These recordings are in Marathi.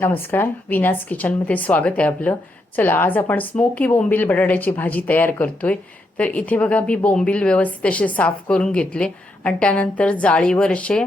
नमस्कार विनास किचनमध्ये स्वागत आहे आपलं. चला आज आपण स्मोकी बोंबील बटाट्याची भाजी तयार करतोय. तर इथे बघा मी बोंबील व्यवस्थित असे साफ करून घेतले आणि त्यानंतर जाळीवर असे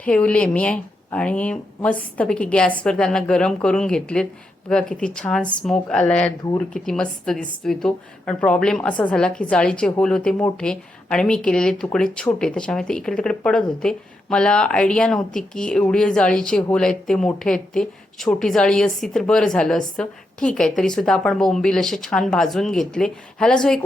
ठेवले मी आणि मस्तपैकी गॅसवर त्यांना गरम करून घेतलेत. बघा किती छान स्मोक आला आहे धूर किती मस्त दिसतोय तो. पण प्रॉब्लेम असा झाला की जाळीचे होल होते मोठे आणि मी केलेले तुकडे छोटे. त्याच्यामुळे ते इकडे तिकडे पडत होते. मला आयडिया नव्हती की एवढे जाळीचे होल आहेत ते मोठे आहेत ते. छोटी जाळी असती तर बरं झालं असतं. ठीक आहे तरीसुद्धा आपण बोंबील असे छान भाजून घेतले. ह्याला जो एक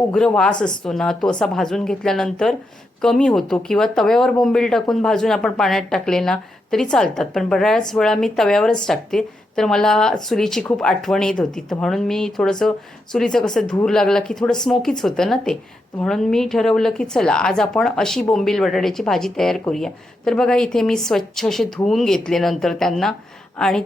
उग्र वास असतो ना तो असा भाजून घेतल्यानंतर कमी होतो किंवा तव्यावर बोंबील टाकून भाजून आपण पाण्यात टाकले ना तरी चालतात. पण बऱ्याच वेळा मी तव्यावरच टाकते. तर मला चुलीची खूप आठवण येत होती. तर म्हणून मी थोडंसं चुलीचं कसं धूर लागला की थोडं स्मोकीच होतं ना ते. म्हणून मी ठरवलं की चला आज आपण अशी बोंबील बटाट्याची भाजी तयार करूया. तर बघा इथे मी स्वच्छ असे धुवून घेतले नंतर त्यांना. आणि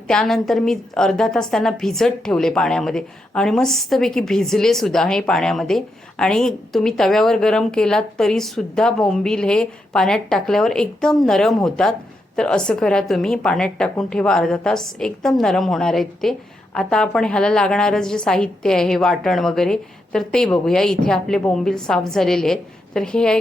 त्यानंतर मी अर्धा तास त्यांना भिजत ठेवले पाण्यामध्ये. आणि मस्तपैकी भिजले सुद्धा हे पाण्यामध्ये. आणि तुम्ही तव्यावर गरम केलात तरीसुद्धा बोंबील हे पाण्यात टाकल्यावर एकदम नरम होतात. तर असं करा तुम्ही पाण्यात टाकून ठेवा अर्धा तास एकदम नरम होणार आहेत ते. आता आपण ह्याला लागणारं जे साहित्य आहे वाटण वगैरे तर ते बघूया. इथे आपले बोंबील साफ झालेले आहेत. तर हे आहे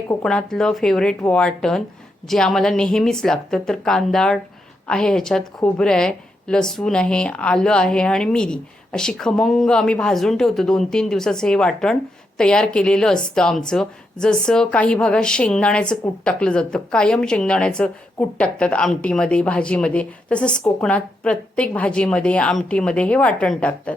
कोकणातलं फेवरेट वाटण जे आम्हाला नेहमीच लागतं. तर कांदा आहे ह्याच्यात खोबरं आहे. लसूण आहे आलं आहे आणि मिरी. अशी खमंग आम्ही भाजून ठेवतो. दोन तीन दिवसाचं हे वाटण तयार केलेलं असतं आमचं. जसं काही भागात शेंगदाण्याचं कूट टाकलं जातं. कायम शेंगदाण्याचं कूट टाकतात आमटीमध्ये भाजीमध्ये. तसंच कोकणात प्रत्येक भाजीमध्ये आमटीमध्ये हे वाटण टाकतात.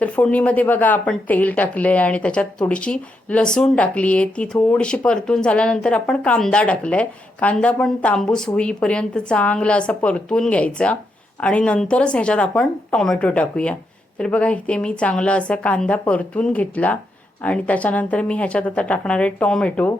तर फोडणीमध्ये बघा आपण तेल टाकलं आहे आणि त्याच्यात थोडीशी लसूण टाकली आहे ती थोडीशी परतून झाल्यानंतर आपण कांदा टाकला आहे कांदा पण तांबूस होईपर्यंत चांगला असा परतून घ्यायचा. आणि नंतरच ह्याच्यात आपण टॉमॅटो टाकूया. तर बघा इथे मी चांगला असा कांदा परतून घेतला आणि त्याच्यानंतर मी ह्याच्यात आता टाकणार आहे टॉमॅटो.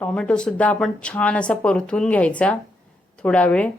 टॉमॅटोसुद्धा आपण छान असा परतून घ्यायचा थोडा वेळ.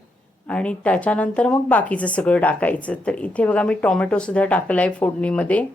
आणि त्याच्यानंतर मग बाकीचं सगळं टाकायचं. तर इथे बघा मी टॉमॅटोसुद्धा टाकला आहे फोडणीमध्ये.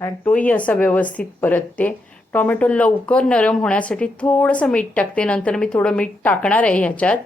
आणि तोही असा व्यवस्थित परतते. टॉमॅटो लवकर नरम होण्यासाठी थोडंसं मीठ टाकते. नंतर मी थोडं मीठ टाकणार आहे ह्याच्यात.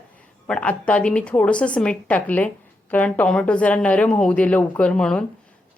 पण आत्ता आधी मी थोडंसंच मीठ टाकले कारण टॉमॅटो जरा नरम होऊ दे लवकर म्हणून.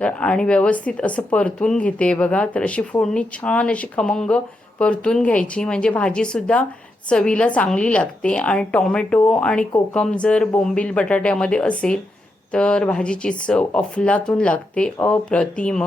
तर आणि व्यवस्थित असं परतून घेते बघा. तर अशी फोडणी छान अशी खमंग परतून घ्यायची. म्हणजे भाजीसुद्धा चवीला चांगली लागते. आणि टॉमॅटो आणि कोकम जर बोंबील बटाट्यामध्ये असेल तर भाजीची चव अफलातून लागते. अप्रतिम.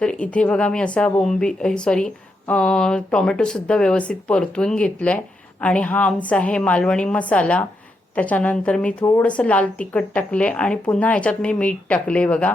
तर इथे बघा मी असा बोंबी हे सॉरी टॉमॅटोसुद्धा व्यवस्थित परतून घेतला आहे आणि हा आमचा आहे मालवणी मसाला. त्याच्यानंतर मी थोडंसं लाल तिखट टाकले आणि पुन्हा ह्याच्यात मी मीठ टाकले बघा.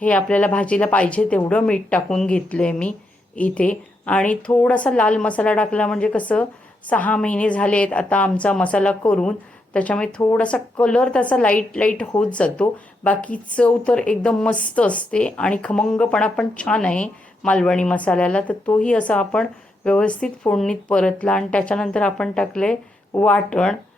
हे आपल्याला भाजीला पाहिजे तेवढं मीठ टाकून घेतलं आहे मी इथे. आणि थोडासा लाल मसाला टाकला म्हणजे कसं सहा महिने झाले आहेत आता आमचा मसाला करून. त्याच्यामुळे थोडासा कलर त्याचा लाइट लाइट होत जातो. बाकी चव तर एकदम मस्त असते आणि खमंगपणा पण छान आहे मालवणी मसाल्याला. तर तोही असा आपण व्यवस्थित फोडणीत परतला आणि त्याच्यानंतर आपण टाकले वाटण.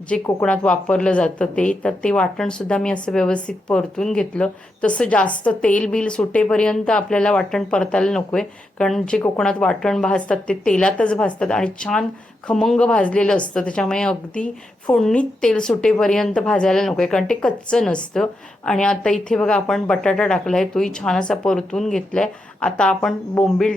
जे कोकणात वापरलं जातं ते तर ते वाटणसुद्धा मी असं व्यवस्थित परतून घेतलं. तसं जास्त तेल बिल सुटेपर्यंत आपल्याला वाटण परतायला नको आहे कारण जे कोकणात वाटण भाजतात ते तेलातच भाजतात आणि छान खमंग भाजलेलं असतं. त्याच्यामुळे अगदी फोडणीत तेल सुटेपर्यंत भाजायला नको आहे कारण ते कच्चं नसतं. आणि आता इथे बघा आपण बटाटा टाकला आहे तोही छान असा परतून घेतला आहे आता आपण बोंबील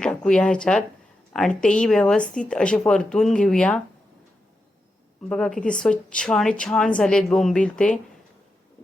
टाकूया ह्याच्यात आणि तेही व्यवस्थित असे परतून घेऊया. बघा किती स्वच्छ आणि छान झालेत बोंबील ते.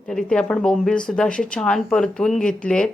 तरी ते आपण बोंबीलसुद्धा असे छान परतून घेतलेत.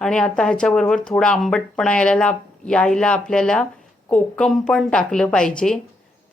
आणि आता ह्याच्याबरोबर थोडा आंबटपणा यायला यायला आपल्याला कोकम पण टाकलं पाहिजे.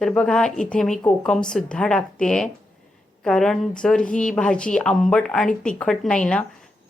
तर बघा इथे मी कोकमसुद्धा टाकते. आहे कारण जर ही भाजी आंबट आणि तिखट नाही ना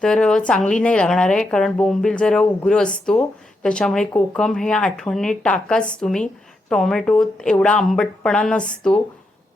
तर चांगली नाही लागणार आहे. कारण बोंबील जरा उग्र असतो. त्याच्यामुळे कोकम हे आठवणी टाकाच तुम्ही. टॉमॅटो एवढा आंबटपणा नसतो.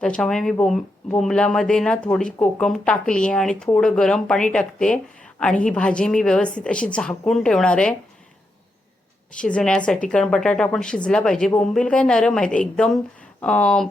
त्याच्यामुळे मी बोंब बोंबलामध्ये ना थोडी कोकम टाकली आहे आणि थोडं गरम पाणी टाकते. आणि ही भाजी मी व्यवस्थित अशी झाकून ठेवणार आहे. शिजण्यासाठी कारण बटाटा पण शिजला पाहिजे. बोंबील काय नरम आहेत. एकदम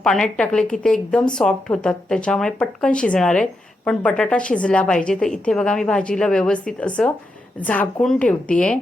पाण्यात टाकले की ते एकदम सॉफ्ट होतात. त्याच्यामुळे पटकन शिजणार आहेत पण बटाटा शिजला पाहिजे. तर इथे बघा मी भाजीला व्यवस्थित असं झाकून ठेवते आहे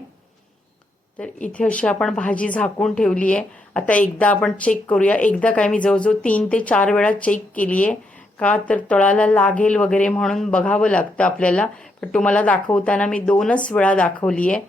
तर इथे अशी आपण भाजी झाकून ठेवली आहे. आता एकदा आपण चेक करूया. एकदा काय मी जवळजवळ तीन ते चार वेळा चेक केली आहे. का तर तळाला लागेल वगैरे म्हणून बघावं लागतं आपल्याला. पण तुम्हाला दाखवताना मी दोनच वेळा दाखवली आहे.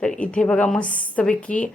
तर इथे बघा मस्तपैकी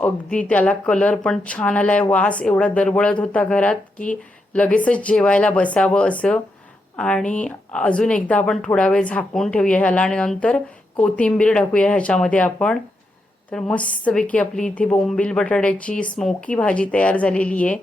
अगदी त्याला कलर पण छान आला आहे वास एवढा दरबळत होता घरात की लगेचच जेवायला बसावं असं. आणि अजून एकदा आपण थोडा वेळ झाकून ठेवूया ह्याला आणि नंतर कोथिंबीर टाकूया ह्याच्यामध्ये आपण. तर मस्तपैकी आपली इथे बोंबील बटाट्याची स्मोकी भाजी तयार झालेली आहे.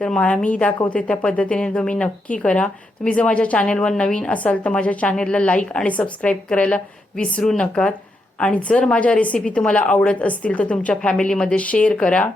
तर मा मी दाखवते त्या पद्धतीने तुम्ही नक्की करा. तुम्ही जर माझ्या चॅनेलवर नवीन असाल तर माझ्या चॅनेलला लाईक आणि सबस्क्राईब करायला विसरू नका. आणि जर माझ्या रेसिपी तुम्हाला आवडत असतील तर तुमच्या फॅमिलीमध्ये शेअर करा.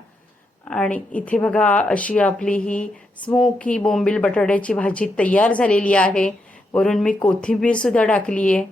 आणि इथे बघा अशी आपली ही स्मोकी बोंबील बटाट्याची भाजी तयार झालेली आहे. वरून मी कोथिंबीरसुद्धा टाकली आहे.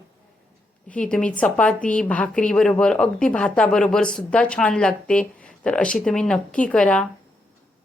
ही तुम्ही चपाती भाकरीबरोबर अगदी भाताबरोबर सुद्धा छान लागते. तर अशी तुम्ही नक्की करा.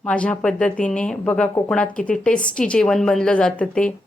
माझ्या पद्धतीने बघा कोकणात किती टेस्टी जेवण बनलं जातं ते.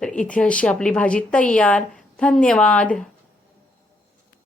तर इथे अशी आपली भाजी तयार. धन्यवाद.